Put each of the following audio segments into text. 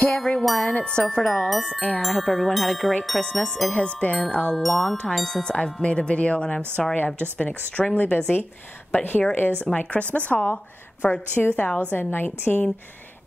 Hey everyone, it's Sew4Dolls, and I hope everyone had a great Christmas. It has been a long time since I've made a video, and I'm sorry, I've just been extremely busy. But here is my Christmas haul for 2019,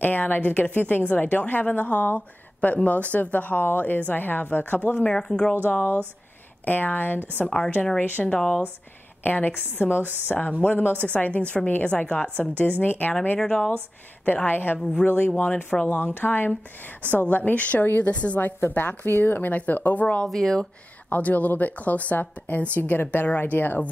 and I did get a few things that I don't have in the haul, but most of the haul is I have a couple of American Girl dolls and some Our Generation dolls and the most, um, one of the most exciting things for me is I got some Disney animator dolls that I have really wanted for a long time. So let me show you. This is like the back view. I mean, like the overall view. I'll do a little bit close up and so you can get a better idea of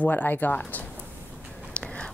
what I got.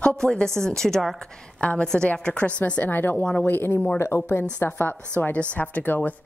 Hopefully this isn't too dark. Um, it's the day after Christmas and I don't want to wait anymore to open stuff up. So I just have to go with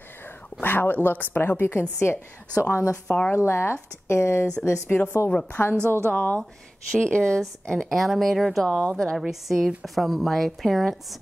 how it looks, but I hope you can see it. So on the far left is this beautiful Rapunzel doll. She is an animator doll that I received from my parents.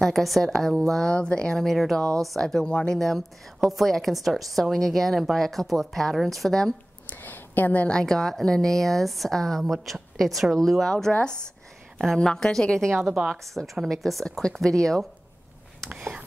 Like I said, I love the animator dolls. I've been wanting them. Hopefully I can start sewing again and buy a couple of patterns for them. And then I got an Aenea's, um, which it's her luau dress. And I'm not going to take anything out of the box because I'm trying to make this a quick video.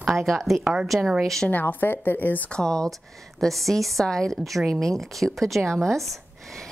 I got the Our Generation outfit that is called the Seaside Dreaming Cute Pajamas.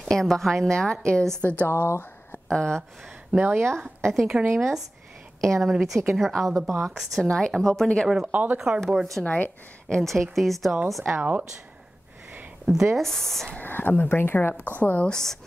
And behind that is the doll uh, Melia, I think her name is. And I'm going to be taking her out of the box tonight. I'm hoping to get rid of all the cardboard tonight and take these dolls out. This, I'm going to bring her up close,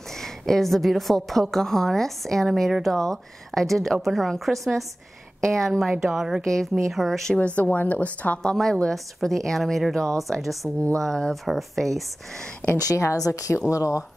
is the beautiful Pocahontas animator doll. I did open her on Christmas and my daughter gave me her. She was the one that was top on my list for the animator dolls. I just love her face. And she has a cute little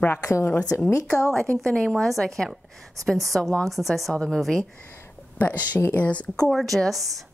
raccoon. What's it? Meeko, I think the name was. I can't, it's been so long since I saw the movie. But she is gorgeous.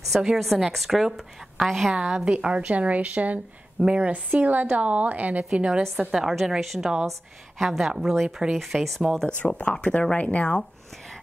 So here's the next group. I have the Our Generation Maricela doll. And if you notice that the Our Generation dolls have that really pretty face mold that's real popular right now.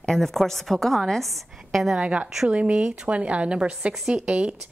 And of course, the Pocahontas. And then I got Truly Me 20, uh, number 68.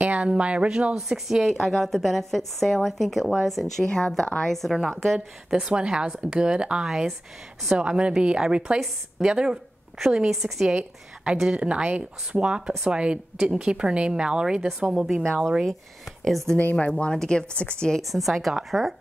And my original 68, I got at the benefit sale, I think it was, and she had the eyes that are not good. This one has good eyes. So I'm going to be, I replace the other Truly Me 68. I did an eye swap, so I didn't keep her name Mallory. This one will be Mallory, is the name I wanted to give 68 since I got her.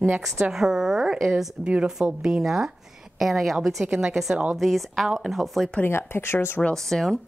Next to her is beautiful Bina. And I'll be taking, like I said, all these out and hopefully putting up pictures real soon.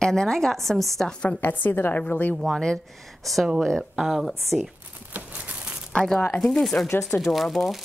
And then I got some stuff from Etsy that I really wanted. So uh, let's see. I got, I think these are just adorable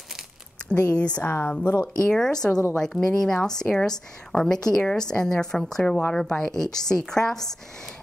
these um, little ears. They're little like Minnie Mouse ears or Mickey ears, and they're from Clearwater by HC Crafts.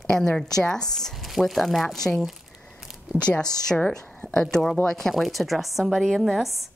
And they're Jess with a matching Jess shirt. Adorable. I can't wait to dress somebody in this.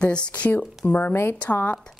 This cute mermaid top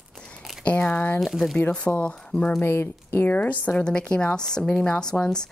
and the beautiful mermaid ears that are the Mickey Mouse, Minnie Mouse ones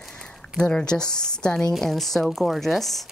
that are just stunning and so gorgeous.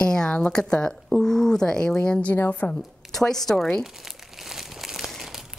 And look at the, ooh, the aliens, you know, from Toy Story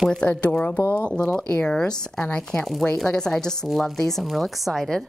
with adorable little ears. And I can't wait. Like I said, I just love these. I'm real excited.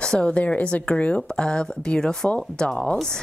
So there is a group of beautiful dolls.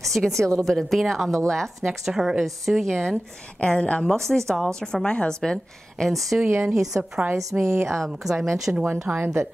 So you can see a little bit of Bina on the left. Next to her is Su Yin. And uh, most of these dolls are for my husband. And Su Yin, he surprised me because um, I mentioned one time that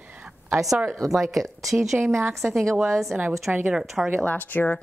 I saw it like at TJ Maxx, I think it was, and I was trying to get her at Target last year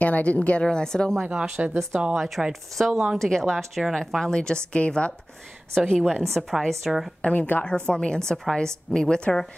and I didn't get her. And I said, Oh my gosh, this doll I tried so long to get last year and I finally just gave up. So he went and surprised her. I mean, got her for me and surprised me with her.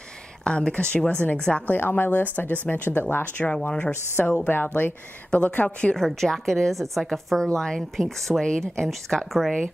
Um, because she wasn't exactly on my list. I just mentioned that last year I wanted her so badly. But look how cute her jacket is. It's like a fur lined pink suede, and she's got gray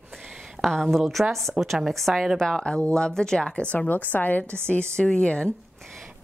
um, little dress, which I'm excited about. I love the jacket, so I'm real excited to see Su Yin.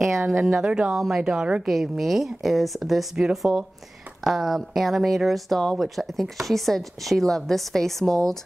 And another doll my daughter gave me is this beautiful um, animator's doll, which I think she said she loved this face mold.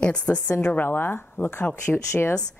It's the Cinderella. Look how cute she is.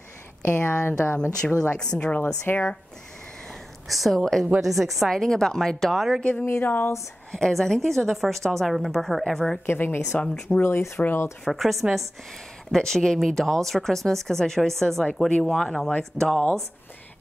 And, um, and she really likes Cinderella's hair. So uh, what is exciting about my daughter giving me dolls is I think these are the first dolls I remember her ever giving me. So I'm really thrilled for Christmas that she gave me dolls for Christmas because she always says like, what do you want? And I'm like, dolls.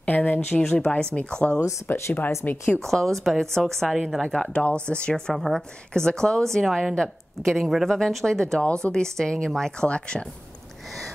And then she usually buys me clothes, but she buys me cute clothes. But it's so exciting that I got dolls this year from her because the clothes, you know, I end up getting rid of eventually. The dolls will be staying in my collection.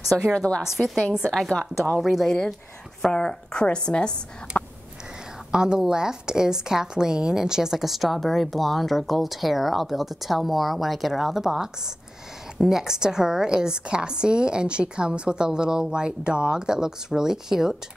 So here are the last few things that I got doll related for Christmas. On the left is Kathleen, and she has like a strawberry blonde or gold hair. I'll be able to tell more when I get her out of the box. Next to her is Cassie, and she comes with a little white dog that looks really cute.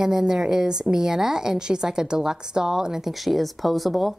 And then there is Mienna, and she's like a deluxe doll, and I think she is posable.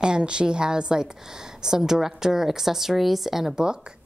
And she has like some director accessories and a book.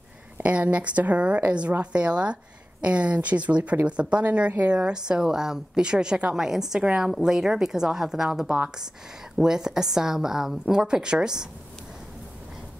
And next to her is Rafaela, and she's really pretty with the bun in her hair. So um, be sure to check out my Instagram later because I'll have them out of the box with some um, more pictures.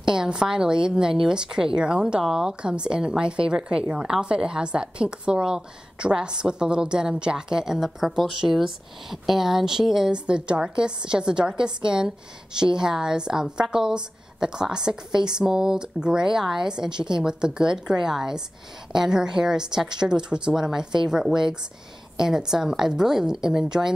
And finally, the newest Create Your Own doll comes in my favorite Create Your Own outfit. It has that pink floral dress with the little denim jacket and the purple shoes. And she is the darkest, she has the darkest skin. She has um, freckles, the classic face mold, gray eyes, and she came with the good gray eyes. And her hair is textured, which was one of my favorite wigs. And it's, um, I really am enjoying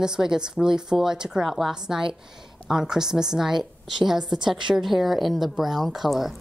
this wig. It's really full. I took her out last night on Christmas night. She has the textured hair in the brown color.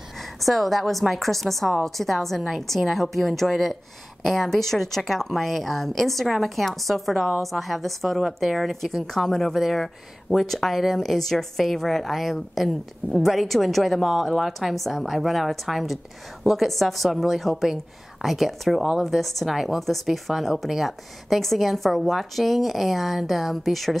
So that was my Christmas haul 2019. I hope you enjoyed it. And be sure to check out my um, Instagram account, for Dolls. I'll have this photo up there. And if you can comment over there which item is your favorite, I am ready to enjoy them all. And a lot of times um, I run out of time to look at stuff, so I'm really hoping I get through all of this tonight. Won't this be fun opening up? Thanks again for watching, and um, be sure to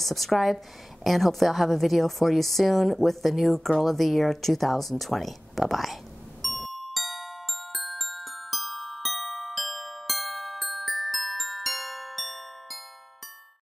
subscribe and hopefully I'll have a video for you soon with the new Girl of the Year 2020. Bye-bye.